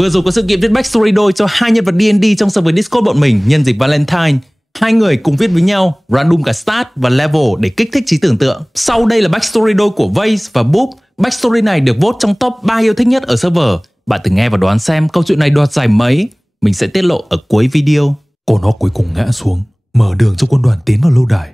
Vừa rồi có sự kiện viết backstory đôi cho hai nhân vật D&D trong server Discord bọn mình nhân dịp Valentine. Hai người cùng viết với nhau, random cả start và level để kích thích trí tưởng tượng. Sau đây là backstory đôi của Vase và Boop. Backstory này được vote trong top 3 yêu thích nhất ở server. Bạn thử nghe và đoán xem câu chuyện này đoạt giải mấy. Mình sẽ tiết lộ ở cuối video. Cô nó cuối cùng ngã xuống, mở đường cho quân đoàn tiến vào lâu đài.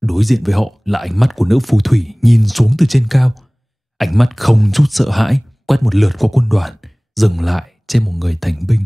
Đối diện với họ là ánh mắt của nữ phù thủy nhìn xuống từ trên cao. Ánh mắt không chút sợ hãi, quét một lượt qua quân đoàn, dừng lại trên một người thành binh.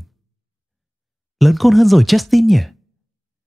Lớn khôn hơn rồi Justin nhỉ?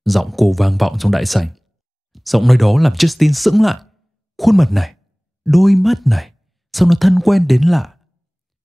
Giọng cô vang vọng trong đại sảnh. Giọng nói đó làm Justin sững lại. Khuôn mặt này, đôi mắt này, sao nó thân quen đến lạ.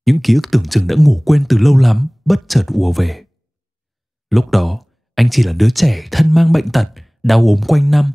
Những ký ức tưởng chừng đã ngủ quên từ lâu lắm, bất chợt ùa về. Lúc đó, anh chỉ là đứa trẻ thân mang bệnh tật, đau ốm quanh năm.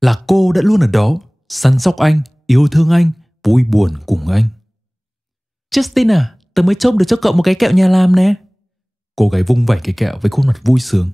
Là cô đã luôn ở đó, săn sóc anh, yêu thương anh, vui buồn cùng anh. Justin à, tớ mới trông được cho cậu một cái kẹo nhà làm nè. Cô gái vung vẩy cái kẹo với khuôn mặt vui sướng.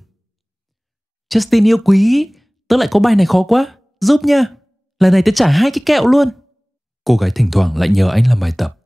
Justin yêu quý, tớ lại có bài này khó quá, giúp nha. Lần này tớ trả hai cái kẹo luôn. Cô gái thỉnh thoảng lại nhờ anh làm bài tập.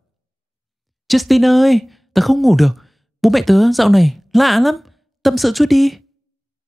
Justin ơi, tớ không ngủ được. Bố mẹ tớ dạo này lạ lắm, tâm sự chút đi.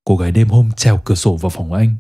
Cô gái đêm hôm trèo cửa sổ vào phòng anh.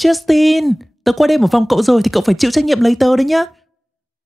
Justin, tớ qua đêm ở phòng cậu rồi thì cậu phải chịu trách nhiệm lấy tớ đấy nhá.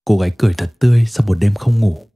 Cô gái cười thật tươi sau một đêm không ngủ.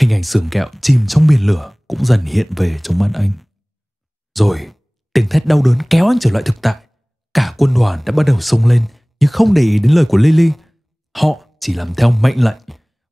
Hình ảnh sườn kẹo chìm trong biển lửa cũng dần hiện về trong mắt anh. Rồi, tiếng thét đau đớn kéo anh trở lại thực tại. Cả quân đoàn đã bắt đầu xông lên nhưng không để ý đến lời của Lily. Họ chỉ làm theo mệnh lệnh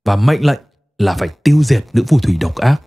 và mệnh lệnh là phải tiêu diệt nữ phù thủy độc ác.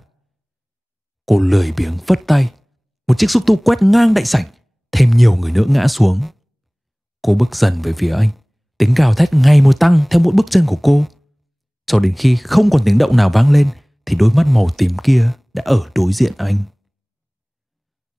Cô lười biếng phất tay. Một chiếc xúc tu quét ngang đại sảnh, thêm nhiều người nữa ngã xuống. Cô bước dần về phía anh. Tiếng gào thét ngày một tăng theo mỗi bước chân của cô. Cho đến khi không còn tiếng động nào vang lên thì đôi mắt màu tím kia đã ở đối diện anh.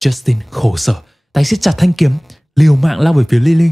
Justin khổ sở, tay siết chặt thanh kiếm, liều mạng lao về phía Lily.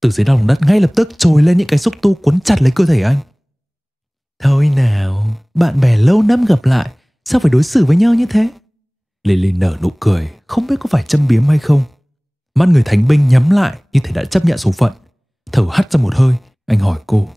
Từ dưới lòng đất ngay lập tức trồi lên những cái xúc tu cuốn chặt lấy cơ thể anh. Thôi nào, bạn bè lâu năm gặp lại, sao phải đối xử với nhau như thế? Lily nở nụ cười, không biết có phải châm biếm hay không. Mắt người thánh binh nhắm lại như thể đã chấp nhận số phận. Thở hắt ra một hơi, anh hỏi cô.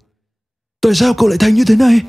Tại sao cậu lại thành như thế này?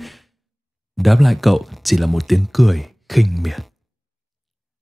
Đáp lại cậu chỉ là một tiếng cười khinh miệt.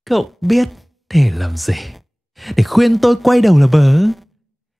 Cậu biết để làm gì? Để khuyên tôi quay đầu là bờ.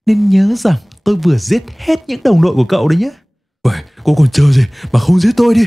Nên nhớ rằng tôi vừa giết hết những đồng đội của cậu đấy nhé. Vậy cô còn chờ gì mà không giết tôi đi.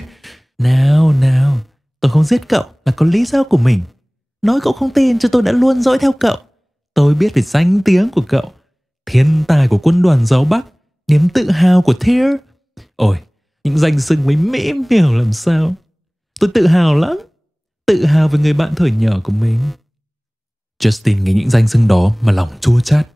Nào nào, tôi không giết cậu là có lý do của mình. Nói cậu không tin cho tôi đã luôn dõi theo cậu. Tôi biết về danh tiếng của cậu. Thiên tài của quân đoàn giáo Bắc. Niềm tự hào của Thier. Ôi, những danh xưng mới mỹ miều làm sao. Tôi tự hào lắm. Tự hào về người bạn thời nhỏ của mình. Justin nghe những danh xưng đó mà lòng chua chát.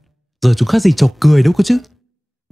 Giờ chúng khác gì trò cười đâu cơ chứ.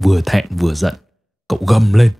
Vừa thẹn vừa giận. Cậu gầm lên.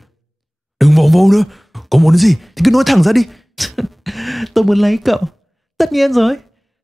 Đừng vòng vô nữa. Có muốn gì thì cứ nói thẳng ra đi. tôi muốn lấy cậu. Tất nhiên rồi.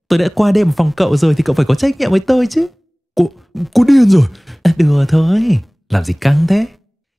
Tôi đã qua đêm ở phòng cậu rồi thì cậu phải có trách nhiệm với tôi chứ. Cô, cô điên rồi. À, đùa thôi. Làm gì căng thế.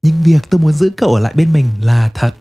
Nhưng việc tôi muốn giữ cậu ở lại bên mình là thật.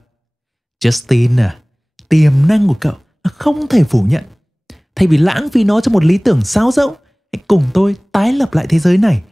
Justin à, tiềm năng của cậu không thể phủ nhận. Thay vì lãng phí nó cho một lý tưởng sao rỗng, hãy cùng tôi tái lập lại thế giới này.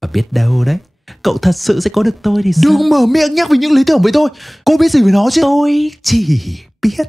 Và biết đâu đấy, cậu thật sự sẽ có được tôi thì sao? Đừng mở miệng nhắc về những lý tưởng với tôi. Cô biết gì về nó chứ? Tôi chỉ biết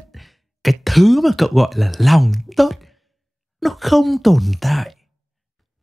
cái thứ mà cậu gọi là lòng tốt nó không tồn tại.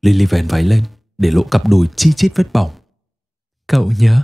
Lily vén váy lên để lộ cặp đùi chi chít vết bỏng. Cậu nhớ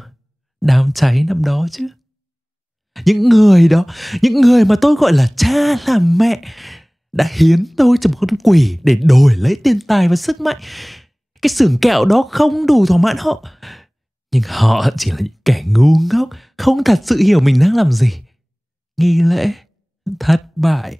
đám cháy năm đó chứ? Những người đó, những người mà tôi gọi là cha là mẹ đã hiến tôi cho một con quỷ để đổi lấy tiền tài và sức mạnh. Cái xưởng kẹo đó không đủ thỏa mãn họ. Nhưng họ chỉ là những kẻ ngu ngốc, không thật sự hiểu mình đang làm gì. Nghi lễ thất bại.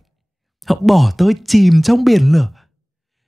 Họ bỏ tôi chìm trong biển lửa.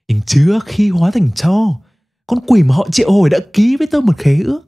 Nhưng trước khi hóa thành cho, con quỷ mà họ triệu hồi đã ký với tôi một khế ước.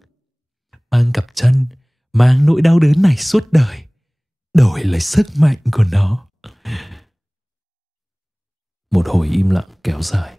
Mang cặp chân, mang nỗi đau đớn này suốt đời, đổi lấy sức mạnh của nó. Một hồi im lặng kéo dài.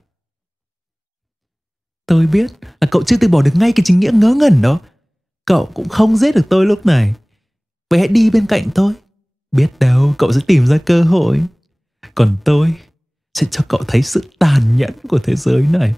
Tôi biết là cậu chưa từ bỏ được ngay cái chính nghĩa ngớ ngẩn đó. Cậu cũng không giết được tôi lúc này. Vậy hãy đi bên cạnh tôi. Biết đâu cậu sẽ tìm ra cơ hội. Còn tôi sẽ cho cậu thấy sự tàn nhẫn của thế giới này.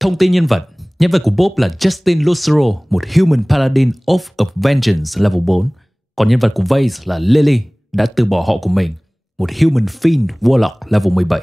Thông tin nhân vật Nhân vật của Bob là Justin Lucero, một Human Paladin of a Vengeance level 4. Còn nhân vật của Vase là Lily, đã từ bỏ họ của mình. một Human Fiend Warlock level 17.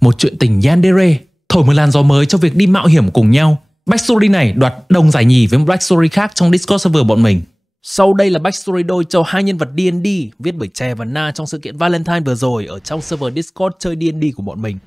Một chuyện tình Yandere thổi một làn gió mới cho việc đi mạo hiểm cùng nhau. Backstory này đoạt đồng giải nhì với một backstory khác trong Discord server bọn mình. Sau đây là backstory đôi cho hai nhân vật D&D viết bởi Chè và Na trong sự kiện Valentine vừa rồi ở trong server Discord chơi D&D của bọn mình.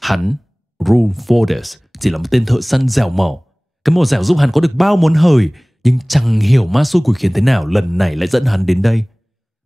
Hắn, Rune Fordes, chỉ là một tên thợ săn dẻo mỏ. Cái mỏ dẻo giúp hắn có được bao món hời, nhưng chẳng hiểu ma xui quỷ khiến thế nào lần này lại dẫn hắn đến đây.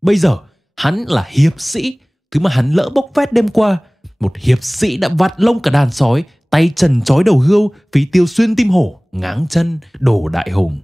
Bây giờ, hắn là hiệp sĩ, thứ mà hắn lỡ bốc vét đêm qua. Một hiệp sĩ đã vặt lông cả đàn sói, tay trần trói đầu hươu, phí tiêu xuyên tim hổ, ngáng chân, đổ đại hùng.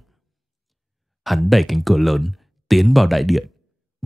Hắn đẩy cánh cửa lớn, tiến vào đại điện.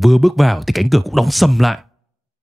Vừa bước vào thì cánh cửa cũng đóng sầm lại.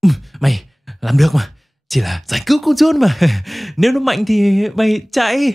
Ừ, mày làm được mà, chỉ là giải cứu con chôn mà. Nếu nó mạnh thì mày chạy.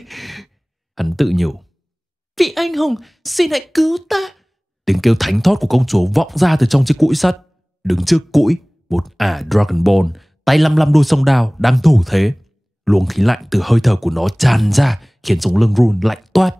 Hắn tự nhủ. Vị anh hùng, xin hãy cứu ta. Tiếng kêu thánh thót của công chúa vọng ra từ trong chiếc cũi sắt. Đứng trước cũi, một ả Dragon Ball, tay lăm lăm đôi song đao đang thủ thế. Luồng khí lạnh từ hơi thở của nó tràn ra khiến sống lưng Rune lạnh toát.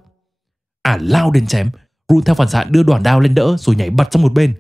Ả lao đến chém, Rune theo phản xạ đưa đoàn đao lên đỡ rồi nhảy bật sang một bên.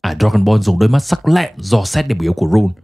Ả Dragon Ball dùng đôi mắt sắc lẹm dò xét điểm yếu của Rune.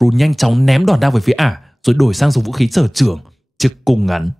Rune nhanh chóng ném đòn đao về phía Ả rồi đổi sang dùng vũ khí sở trường, chiếc cung ngắn.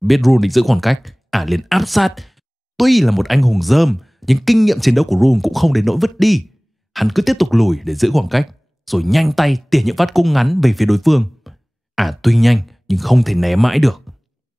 Biết Rune định giữ khoảng cách, Ả liền áp sát. Tuy là một anh hùng dơm, nhưng kinh nghiệm chiến đấu của Rune cũng không đến nỗi vứt đi. Hắn cứ tiếp tục lùi để giữ khoảng cách, rồi nhanh tay tỉa những phát cung ngắn về phía đối phương. Ả tuy nhanh nhưng không thể né mãi được.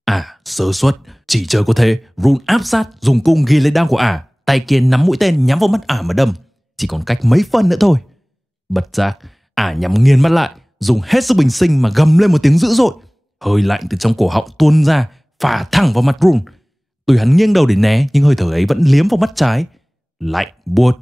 À, sơ suất, chỉ chờ có thế, Rune áp sát dùng cung ghi lấy đao của ả, tay kia nắm mũi tên nhắm vào mắt ả mà đâm. Chỉ còn cách mấy phân nữa thôi. Bật giác, ả nhắm nghiền mắt lại, dùng hết sức bình sinh mà gầm lên một tiếng dữ dội. Hơi lạnh từ trong cổ họng tuôn ra, phả thẳng vào mặt Rune. Tuy hắn nghiêng đầu để né, nhưng hơi thở ấy vẫn liếm vào mắt trái. Lạnh, buốt,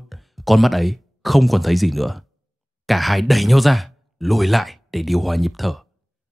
con mắt ấy không còn thấy gì nữa. Cả hai đẩy nhau ra, lùi lại để điều hòa nhịp thở.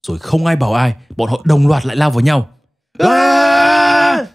Rồi không ai bảo ai, bọn họ đồng loạt lại lao vào nhau. À!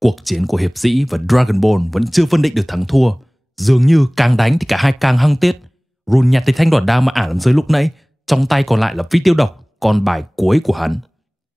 Cuộc chiến của hiệp sĩ và Dragon Ball vẫn chưa phân định được thắng thua. Dường như càng đánh thì cả hai càng hăng tiết. Rune nhặt lấy thanh đoạn đao mà ả làm dưới lúc nãy, trong tay còn lại là phi tiêu độc, con bài cuối của hắn.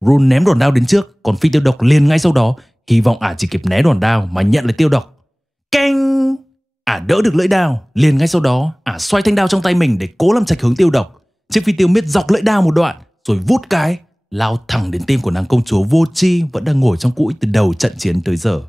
Rune ném đòn đao đến trước, còn phi tiêu độc liền ngay sau đó, hy vọng ả chỉ kịp né đòn đao mà nhận lấy tiêu độc. Keng! Ả đỡ được lưỡi đao, liền ngay sau đó, ả xoay thanh đao trong tay mình để cố làm chạch hướng tiêu độc. Chiếc phi tiêu miết dọc lưỡi đao một đoạn, rồi vút cái, lao thẳng đến tim của nàng công chúa vô chi vẫn đang ngồi trong cũi từ đầu trận chiến tới giờ.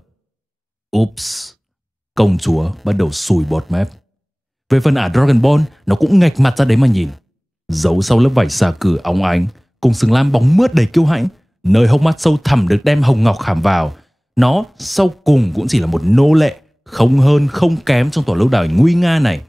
Oops, công chúa bắt đầu sùi bọt mép. Về phần ả Dragon Ball, nó cũng ngạch mặt ra đấy mà nhìn. Giấu sau lớp vải xà cử óng ánh, cùng sừng lam bóng mướt đầy kiêu hãnh, nơi hốc mắt sâu thẳm được đem hồng ngọc khảm vào. Nó sau cùng cũng chỉ là một nô lệ, không hơn không kém trong tòa lâu đài nguy nga này.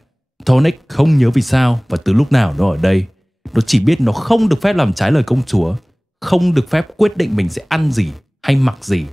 Tonic không nhớ vì sao và từ lúc nào nó ở đây. Nó chỉ biết nó không được phép làm trái lời công chúa, không được phép quyết định mình sẽ ăn gì hay mặc gì.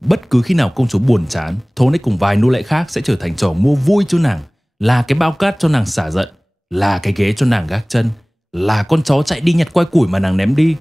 Bất cứ khi nào công chúa buồn chán, Tonic cùng vài nô lệ khác sẽ trở thành trò mua vui cho nàng, là cái bao cát cho nàng xả giận, là cái ghế cho nàng gác chân, là con chó chạy đi nhặt quai củi mà nàng ném đi.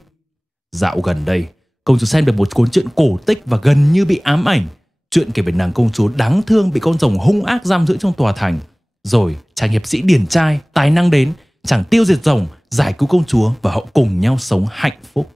Dạo gần đây, công chúa xem được một cuốn truyện cổ tích và gần như bị ám ảnh. Chuyện kể về nàng công chúa đáng thương bị con rồng hung ác giam giữ trong tòa thành. Rồi chàng hiệp sĩ điển trai, tài năng đến, chàng tiêu diệt rồng, giải cứu công chúa và họ cùng nhau sống hạnh phúc.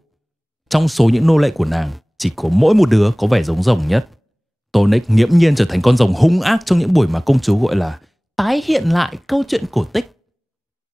Trong số những nô lệ của nàng, chỉ có mỗi một đứa có vẻ giống rồng nhất. Tonic nghiễm nhiên trở thành con rồng hung ác trong những buổi mà công chúa gọi là tái hiện lại câu chuyện cổ tích.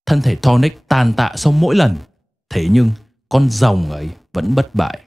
Thân thể Tonic tàn tạ sau mỗi lần, thế nhưng con rồng ấy vẫn bất bại.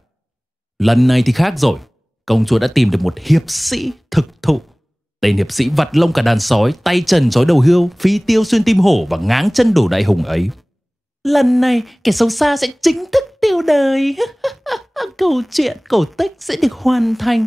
Lần này thì khác rồi, công chúa đã tìm được một hiệp sĩ thực thụ. Tên hiệp sĩ vặt lông cả đàn sói, tay trần trói đầu hươu, phi tiêu xuyên tim hổ và ngáng chân đổ đại hùng ấy. Lần này kẻ xấu xa sẽ chính thức tiêu đời. Câu chuyện cổ tích sẽ được hoàn thành.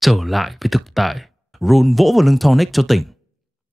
Trở lại với thực tại, Rune vỗ vào lưng Tonic cho tỉnh.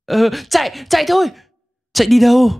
Ờ, chạy, chạy thôi. Chạy đi đâu?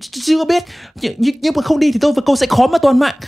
Chưa biết, nhưng, nhưng mà không đi thì tôi và cô sẽ khó mà toàn mạng.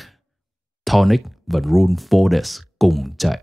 Tonic và Rune Fordes cùng chạy.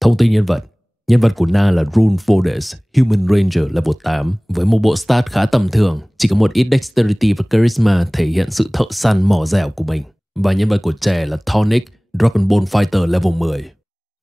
Thông tin nhân vật Nhân vật của Na là Rune Fordes, Human Ranger level 8, với một bộ stat khá tầm thường, chỉ có một ít dexterity và charisma thể hiện sự thợ săn mỏ dẻo của mình. Và nhân vật của trẻ là Tonic, Dragon Ball Fighter level 10.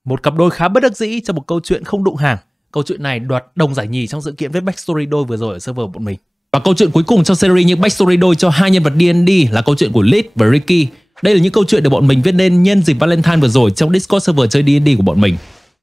Một cặp đôi khá bất đắc dĩ trong một câu chuyện không đụng hàng. Câu chuyện này đoạt đồng giải nhì trong sự kiện với backstory đôi vừa rồi ở server bọn mình. Và câu chuyện cuối cùng trong series những backstory đôi cho hai nhân vật D&D là câu chuyện của Lid và Ricky. Đây là những câu chuyện được bọn mình viết nên nhân dịp Valentine vừa rồi trong Discord server chơi D&D của bọn mình.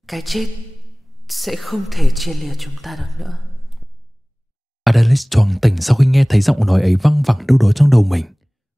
Cái chết sẽ không thể chia lìa chúng ta được nữa Adalis choàng tỉnh sau khi nghe thấy giọng nói ấy văng vẳng đâu đó trong đầu mình.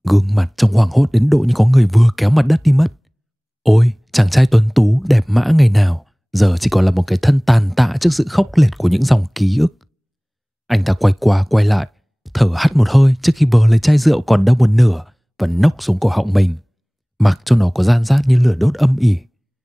Gương mặt trong hoảng hốt đến độ như có người vừa kéo mặt đất đi mất. Ôi, chàng trai tuấn tú đẹp mã ngày nào, giờ chỉ còn là một cái thân tàn tạ trước sự khốc liệt của những dòng ký ức. Anh ta quay qua quay lại, thở hắt một hơi trước khi bờ lấy chai rượu còn đâu một nửa và nốc xuống cổ họng mình. Mặc cho nó có gian rát như lửa đốt âm ỉ.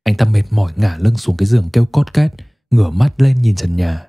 Anh ta mệt mỏi ngả lưng xuống cái giường kêu cót két, ngửa mắt lên nhìn trần nhà.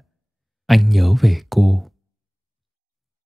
Anh nhớ về cô.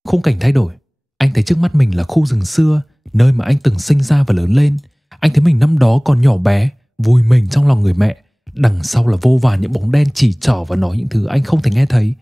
Khung cảnh thay đổi, anh thấy trước mắt mình là khu rừng xưa, nơi mà anh từng sinh ra và lớn lên. Anh thấy mình năm đó còn nhỏ bé, vui mình trong lòng người mẹ. Đằng sau là vô vàn những bóng đen chỉ trỏ và nói những thứ anh không thể nghe thấy.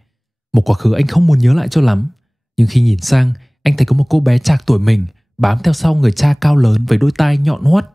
Một quá khứ anh không muốn nhớ lại cho lắm. Nhưng khi nhìn sang, anh thấy có một cô bé trạc tuổi mình bám theo sau người cha cao lớn với đôi tai nhọn hoắt.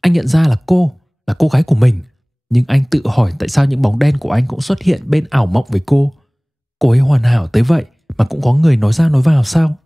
Anh nhận ra là cô, là cô gái của mình. Nhưng anh tự hỏi tại sao những bóng đen của anh cũng xuất hiện bên ảo mộng với cô. Cô ấy hoàn hảo tới vậy mà cũng có người nói ra nói vào sao?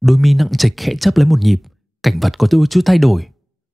Đôi mi nặng trịch khẽ chấp lấy một nhịp, cảnh vật có đôi chút thay đổi.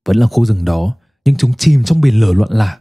Vẫn là khu rừng đó, nhưng chúng chìm trong biển lửa loạn lạc.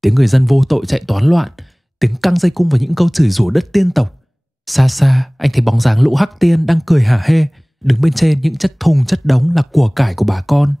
Tiếng người dân vô tội chạy toán loạn, tiếng căng dây cung và những câu chửi rủa đất tiên tộc. Xa xa, anh thấy bóng dáng lũ hắc tiên đang cười hả hê, đứng bên trên những chất thùng chất đống là của cải của bà con.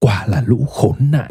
Quả là lũ khốn nạn.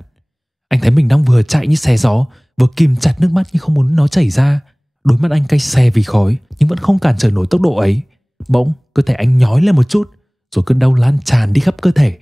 Anh thấy mình đang vừa chạy như xe gió, vừa kìm chặt nước mắt nhưng không muốn nó chảy ra. Đôi mắt anh cay xe vì khói, nhưng vẫn không cản trở nổi tốc độ ấy. Bỗng, cơ thể anh nhói lên một chút, rồi cơn đau lan tràn đi khắp cơ thể.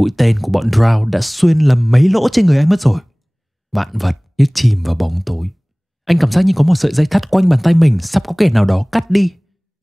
Mũi tên của bọn Drow đã xuyên lầm mấy lỗ trên người anh mất rồi. Vạn vật như chìm vào bóng tối. Anh cảm giác như có một sợi dây thắt quanh bàn tay mình sắp có kẻ nào đó cắt đi.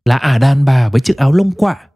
Là ả đàn bà với chiếc áo lông quạ.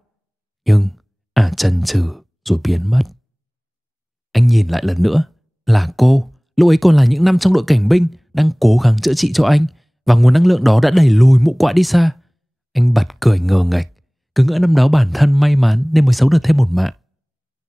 Nhưng ả chần chừ rồi biến mất. Anh nhìn lại lần nữa là cô. Lúc ấy còn là những năm trong đội cảnh binh đang cố gắng chữa trị cho anh và nguồn năng lượng đó đã đẩy lùi mụ quạ đi xa. Anh bật cười ngờ ngạch, cứ ngỡ năm đó bản thân may mắn nên mới sống được thêm một mạng.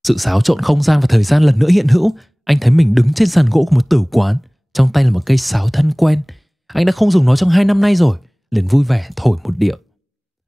Sự xáo trộn không gian và thời gian lần nữa hiện hữu, anh thấy mình đứng trên sàn gỗ của một tử quán, trong tay là một cây sáo thân quen. Anh đã không dùng nó trong hai năm nay rồi, liền vui vẻ thổi một điệu.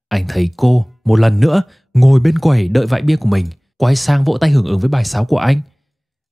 Anh thấy cô một lần nữa ngồi bên quầy đợi vại bia của mình, quay sang vỗ tay hưởng ứng với bài sáo của anh.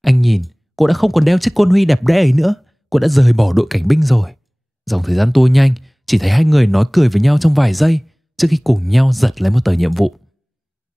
Anh nhìn, cô đã không còn đeo chiếc côn huy đẹp đẽ ấy nữa, cô đã rời bỏ đội cảnh binh rồi. Dòng thời gian tua nhanh, chỉ thấy hai người nói cười với nhau trong vài giây trước khi cùng nhau giật lấy một tờ nhiệm vụ.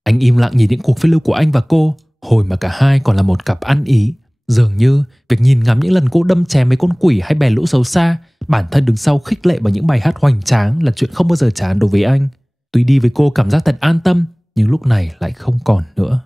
Anh im lặng nhìn những cuộc phiêu lưu của anh và cô, hồi mà cả hai còn là một cặp ăn ý. Dường như việc nhìn ngắm những lần cô đâm chém mấy con quỷ hay bè lũ xấu xa, bản thân đứng sau khích lệ bằng những bài hát hoành tráng là chuyện không bao giờ chán đối với anh. Tuy đi với cô cảm giác thật an tâm, nhưng lúc này lại không còn nữa.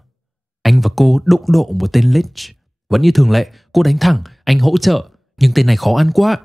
Anh và cô đụng độ một tên Lich. Vẫn như thường lệ, cô đánh thẳng, anh hỗ trợ, nhưng tên này khó ăn quá.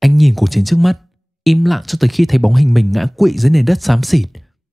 Anh nhìn cuộc chiến trước mắt, im lặng cho tới khi thấy bóng hình mình ngã quỵ dưới nền đất xám xịt.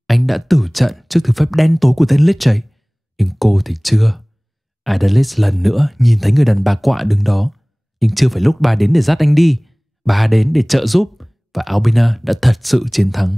Anh đã tử trận trước thứ phép đen tối của tên Lich ấy. Nhưng cô thì chưa. Adelis lần nữa nhìn thấy người đàn bà quạ đứng đó. Nhưng chưa phải lúc bà đến để dắt anh đi. Bà đến để trợ giúp và Albina đã thật sự chiến thắng.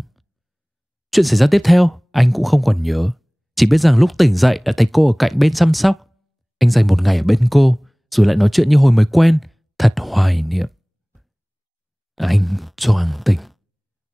Chuyện xảy ra tiếp theo, anh cũng không còn nhớ. Chỉ biết rằng lúc tỉnh dậy đã thấy cô ở cạnh bên chăm sóc. Anh dành một ngày ở bên cô, rồi lại nói chuyện như hồi mới quen, thật hoài niệm. Anh choàng tỉnh.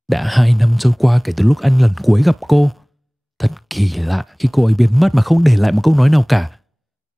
Đã hai năm trôi qua kể từ lúc anh lần cuối gặp cô. Thật kỳ lạ khi cô ấy biến mất mà không để lại một câu nói nào cả.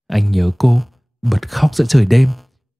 Anh nhớ cô, bật khóc giữa trời đêm,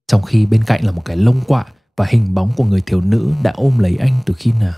trong khi bên cạnh là một cái lông quạ và hình bóng của người thiếu nữ đã ôm lấy anh từ khi nào.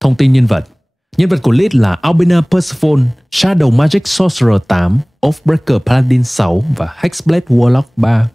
Thông tin nhân vật Nhân vật của lead là Albina Persephone, Shadow Magic Sorcerer 8, Offbreaker Paladin 6 và Hexblade Warlock 3.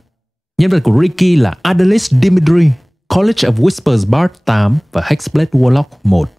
Nhân vật của Ricky là Adelis Dimitri, College of Whispers Bard 8 và Hexblade Warlock 1.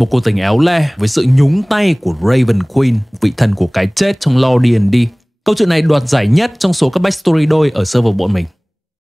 Một cuộc tình éo le với sự nhúng tay của Raven Queen, vị thần của cái chết trong lore D&D. Câu chuyện này đoạt giải nhất trong số các backstory đôi ở server bọn mình.